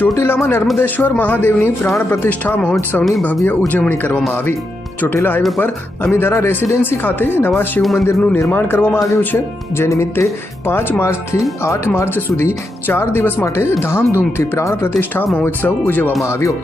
ચોટીલામાં નર્મદેશ્વર મહાદેવની પ્રાણ પ્રતિષ્ઠા મહોત્સવની ભવ્ય ઉજવણી કરવામાં આવી. ચોટીલા હાઈવે પર અમીધારા રેસિડેન્સી ખાતે નવા શિવ મંદિરનું નિર્માણ કરવામાં આવ્યું છે, જે નિમિત્તે પાંચ માર્ચથી આઠ માર્ચ સુધી ચાર દિવસ માટે ધામધૂમથી પ્રાણ પ્રતિષ્ઠા મહોત્સવ ઉજવવામાં આવ્યો.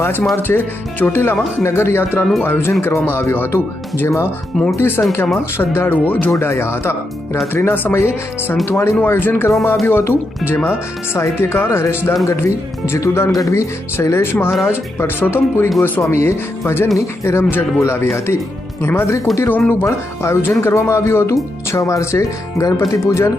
પાંચ માર્ચે ચોટીલામાં નગરયાત્રાનું આયોજન કરવામાં આવ્યું હતું, જેમાં મોટી સંખ્યામાં શ્રદ્ધાળુઓ જોડાયા હતા. રાત્રિના સમયે સંતવાણીનું આયોજન કરવામાં આવ્યું હતું, જેમાં સાહિત્યકાર હરેશદાન ગઢવી, જીતુદાન ગઢવી, શૈલેષ મહારાજ પરસોત્તમપુરી ગોસ્વામીએ ભજનની રમઝટ બોલાવી હતી. હેમાદ્રી કુટીર હોમનું પણ આયોજન કરવામાં આવ્યું હતું છ માર્ચે ગણપતિ પૂજન,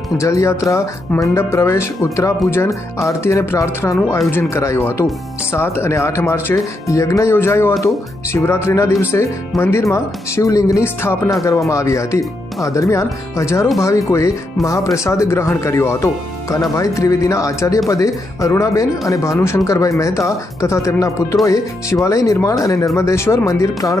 જલયાત્રા, મંડપ પ્રવેશ ઉત્તરા પૂજન આરતી અને પ્રાર્થનાનું આયોજન કરાયું હતું. સાત અને આઠ માર્ચે યજ્ઞ યોજાયો હતો. શિવરાત્રિના દિવસે મંદિરમાં શિવલિંગની સ્થાપના કરવામાં આવી હતી. આ દરમિયાન હજારો ભાવિકોએ મહાપ્રસાદ ગ્રહણ કર્યો હતો. કાનાભાઈ ત્રિવેદીના આચાર્ય પદે અરુણાબેન અને ભાનુશંકરભાઈ મહેતા તથા તેમના પુત્રોએ શિવાલય નિર્માણ અને નર્મદેશ્વર મંદિર પ્રાણ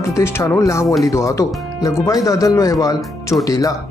પ્રતિષ્ઠાનો લાહવો લીધો હતો. લઘુભાઈ દાદલનો અહેવાલ, ચોટીલા.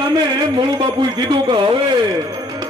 અને મુળુ બાપુએ કીધું કે હવે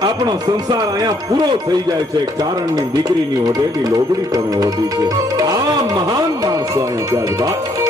આપણો સંસાર અહીંયા પૂરો થઈ જાય છે ચારણની દીકરીની ઓઢેલી લોબડી તમે ઓઢી છે આ મહાન માણસો અહીંયા છે ભાઈ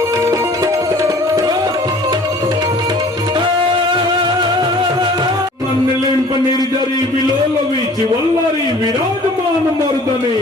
మంగళింప నిర్జరి విలోల వీచి వల్లరి విరాజమాన మరుదని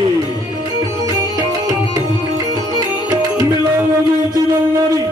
మిలోల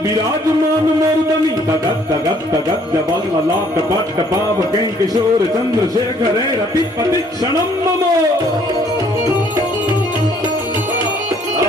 विराजमान मरुदमी तगत तगत तगत जबल मलाप टपट टपाव कहीं किशोर चंद्रशेखर रति पति क्षणम ममो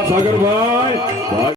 सागर भाई